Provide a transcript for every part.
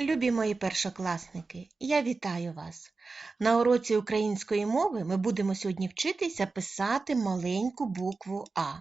Любі мої першокласники, я вітаю вас! На уроці української мови ми будемо сьогодні вчитися писати маленьку букву А.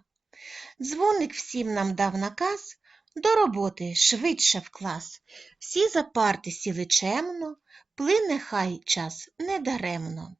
Дзвоник всім нам дав наказ до роботи швидше в клас. Всі за парти сіли чемно, плине хай час недаремно.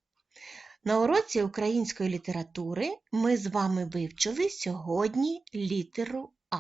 На уроці української літератури ми з вами вивчили сьогодні літеру А.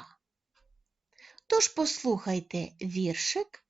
Тож послухайте віршик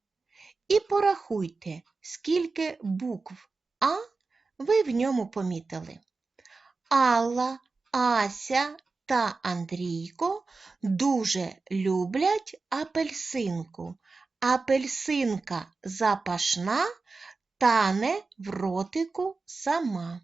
і порахуйте, скільки букв А ви в ньому помітили. Алла, Ася та Андрійко дуже люблять апельсинку. Апельсинка запашна тане в ротику сама.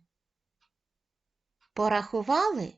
Порахували?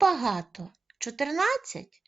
Багато. 14?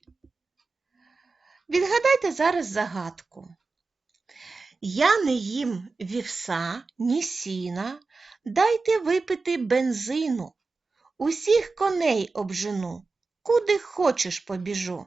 Відгадайте зараз загадку. Я не їм вівса, ні сіна, дайте випити бензину. Усіх коней обжену, куди хочеш побіжу.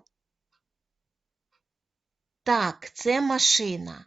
Так, це машина.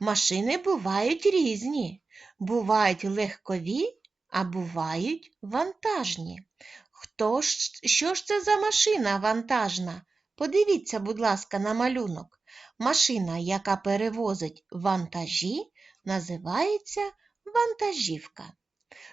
Машини бувають різні. Бувають легкові, а бувають вантажні. Хто ж, що ж це за машина вантажна? Подивіться, будь ласка, на малюнок. Машина, яка перевозить вантажі, називається вантажівка.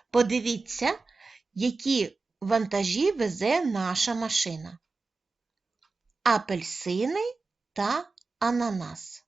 Подивіться, які вантажі везе наша машина. Апельсини та ананас.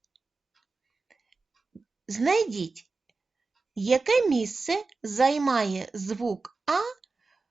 Знайдіть, яке місце займає звук А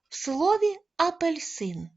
в слові апельсин.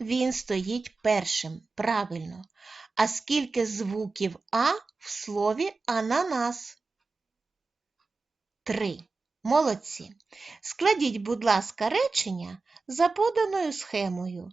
Він стоїть першим, правильно. А скільки звуків А в слові ананас? Три. Молодці. Складіть, будь ласка, речення за поданою схемою.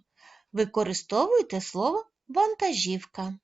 Використовуйте слово вантажівка.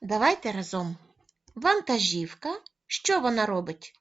Давайте разом. Вантажівка. Що вона робить?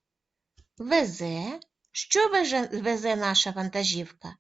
Везе. Що везе наша вантажівка?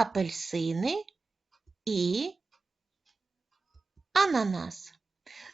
Апельсини і ананас.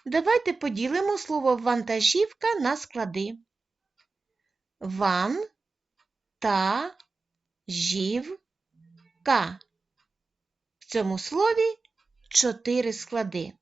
Давайте поділимо слово вантажівка на склади. Ван та жівка. В цьому слові чотири склади.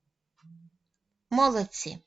Молодці.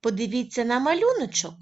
Подивіться на малюночок.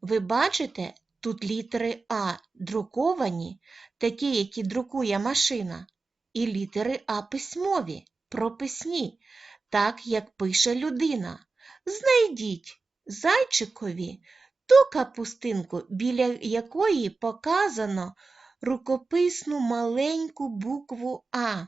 Ви бачите, тут літери А друковані, такі, які друкує машина, і літери А письмові, прописні, так, як пише людина. Знайдіть зайчикові ту капустинку, біля якої показано рукописну маленьку букву А.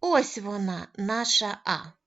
Ось вона, наша А.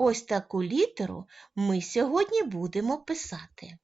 Ось таку літеру ми сьогодні будемо писати.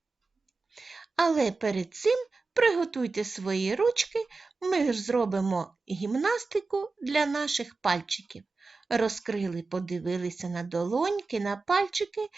Але перед цим приготуйте свої ручки, ми зробимо гімнастику для наших пальчиків. Розкрили, подивилися на долоньки, на пальчики,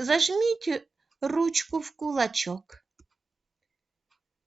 зажміть ручку в кулачок.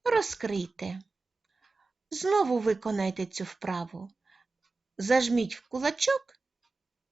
Розкрийте. Знову виконайте цю вправу. Зажміть в кулачок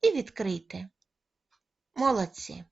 і відкрийте. Молодці.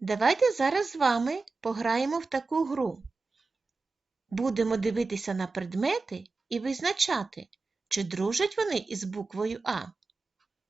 Давайте зараз з вами пограємо в таку гру. Будемо дивитися на предмети і визначати, чи дружать вони із буквою А.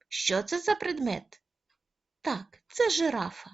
Що це за предмет? Так, це жирафа.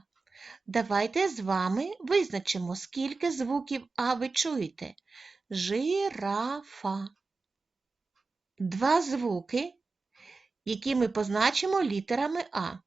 Давайте з вами визначимо, скільки звуків А ви чуєте. Жирафа. Два звуки, які ми позначимо літерами А.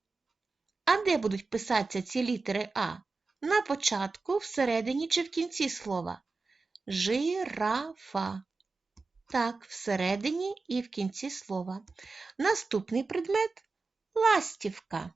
А де будуть писатися ці літери А? На початку, всередині чи в кінці слова? Жирафа. Так, всередині і в кінці слова. Наступний предмет ластівка.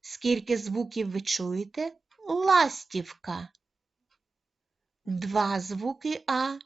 Скільки звуків ви чуєте? Ластівка. Два звуки А,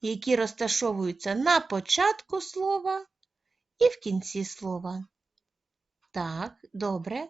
які розташовуються на початку слова і в кінці слова. Так, добре.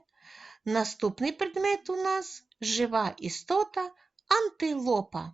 Наступний предмет у нас жива істота антилопа.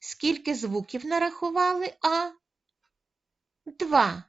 Скільки звуків нарахували А? Два.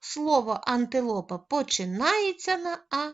Слово антилопа починається на А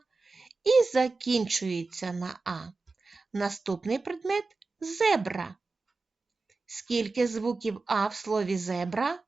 і закінчується на А. Наступний предмет зебра. Скільки звуків А в слові зебра?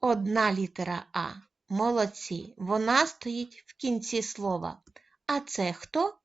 Одна літера А. Молодці. Вона стоїть в кінці слова. А це хто?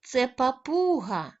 Це папуга.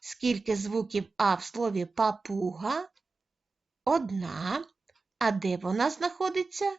Скільки звуків А в слові папуга? Одна. А де вона знаходиться?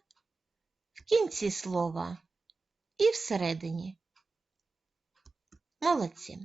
В кінці слова і всередині. Молодці.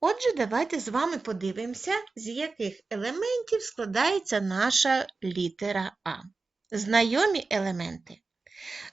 Отже, давайте з вами подивимося, з яких елементів складається наша літера А. Знайомі елементи.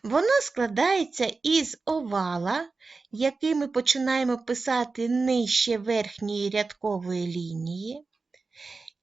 Вона складається із овала, який ми починаємо писати нижче верхньої рядкової лінії,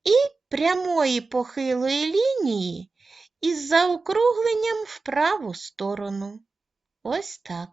і прямої похилої лінії із заокругленням в праву сторону. Ось так.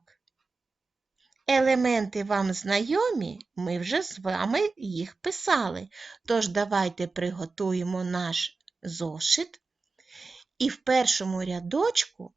Елементи вам знайомі, ми вже з вами їх писали. Тож давайте приготуємо наш зошит і в першому рядочку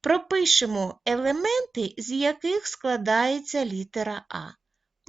пропишемо елементи, з яких складається літера А.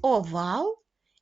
Овал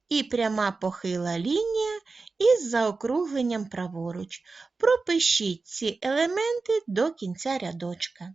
і пряма похила лінія із заокругленням праворуч. Пропишіть ці елементи до кінця рядочка.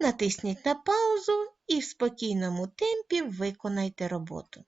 Натисніть на паузу і в спокійному темпі виконайте роботу.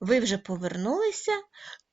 Ви вже повернулися,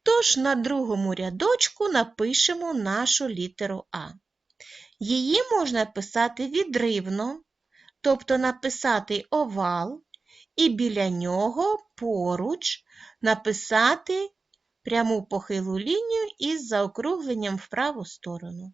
тож на другому рядочку напишемо нашу літеру А. Її можна писати відривно, тобто написати овал, і біля нього поруч написати пряму похилу лінію із заокругленням в праву сторону.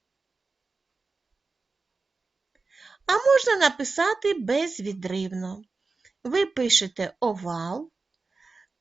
А можна написати безвідривно. Ви пишете овал.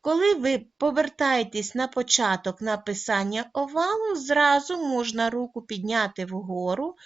Коли ви повертаєтесь на початок написання овалу, зразу можна руку підняти вгору,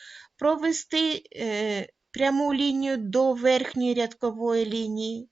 провести е, пряму лінію до верхньої рядкової лінії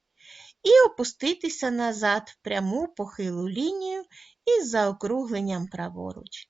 і опуститися назад в пряму похилу лінію із заокругленням праворуч.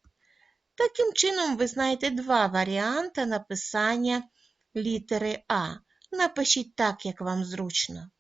Таким чином, ви знаєте два варіанти написання літери А. Напишіть так, як вам зручно.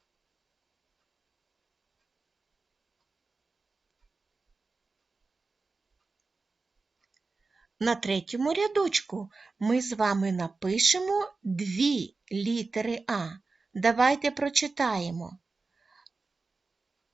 На третьому рядочку ми з вами напишемо дві літери А. Давайте прочитаємо.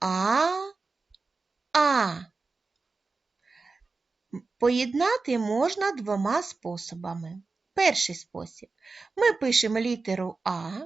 А, А. Поєднати можна двома способами. Перший спосіб. Ми пишемо літеру А,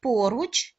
поруч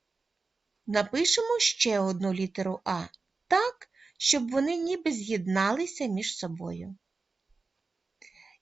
напишемо ще одну літеру А, так, щоб вони ніби з'єдналися між собою.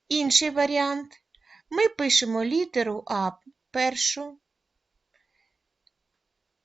Інший варіант. Ми пишемо літеру А першу.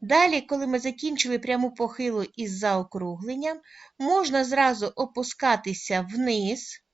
Далі, коли ми закінчили пряму похилу із заокругленням, можна зразу опускатися вниз,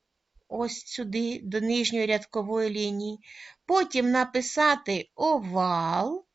ось сюди, до нижньої рядкової лінії, потім написати овал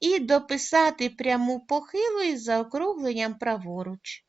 і дописати пряму похилу із заокругленням праворуч.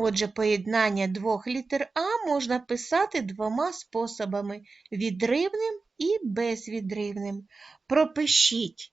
Отже, поєднання двох літер А можна писати двома способами відривним і безвідривним. Пропишіть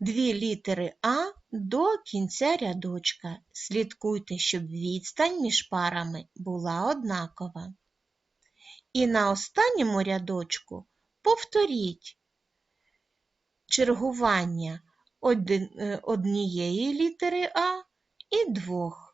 дві літери А до кінця рядочка. Слідкуйте, щоб відстань між парами була однакова. І на останньому рядочку повторіть чергування е, однієї літери А і двох.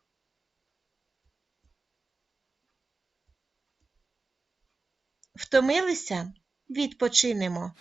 Втомилися? Відпочинемо.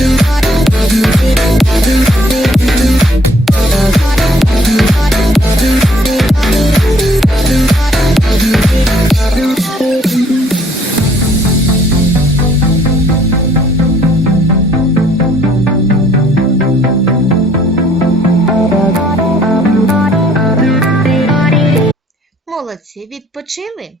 Молодці, відпочили?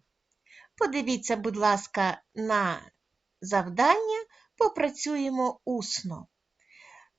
Подивіться, будь ласка, на завдання, попрацюємо усно.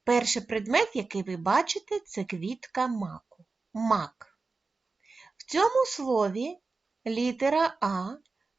Перший предмет, який ви бачите, це квітка маку. Мак. В цьому слові літера А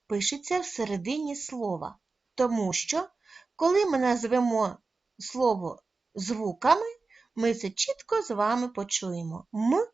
пишеться всередині слова, тому що, коли ми назвемо слово звуками, ми це чітко з вами почуємо М,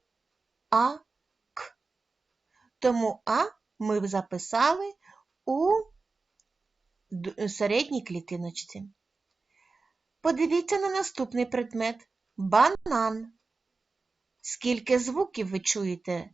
А. Тому А ми записали у середній клітиночці. Подивіться на наступний предмет банан. Скільки звуків ви чуєте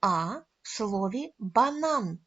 А в слові банан?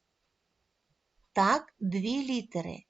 Так, дві літери.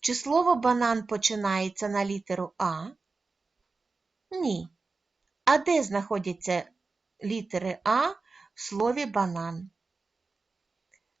Чи слово банан починається на літеру А? Ні. А де знаходяться літери А в слові банан?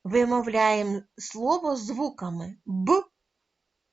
Вимовляємо слово звуками Б,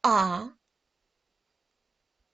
А.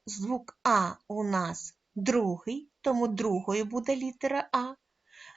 Звук А у нас другий, тому другою буде літера А.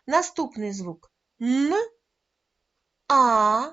Наступний звук Н, А.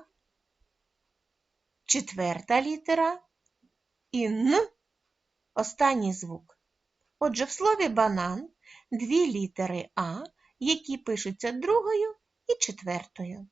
Четверта літера і Н останній звук. Отже, в слові банан дві літери А, які пишуться другою і четвертою.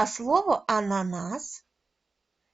А слово ананас.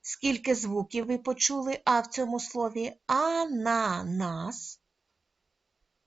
Скільки звуків ви почули А в цьому слові? Ананас.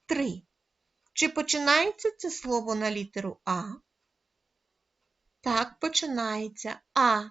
Три. Чи починається це слово на літеру А? Так, починається А.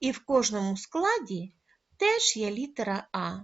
І в кожному складі теж є літера А.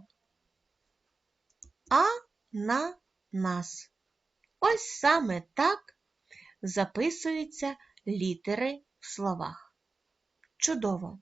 А на нас. Ось саме так записуються літери в словах. Чудово!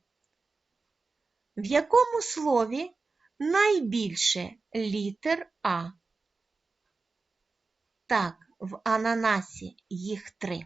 В якому слові найбільше літер А? Так, в ананасі їх три.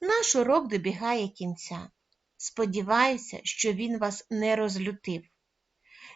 Наш урок добігає кінця. Сподіваюся, що він вас не розлютив,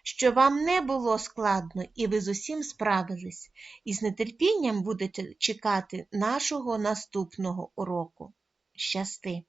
що вам не було складно і ви з усім справились, і з нетерпінням будете чекати нашого наступного уроку. Щасти!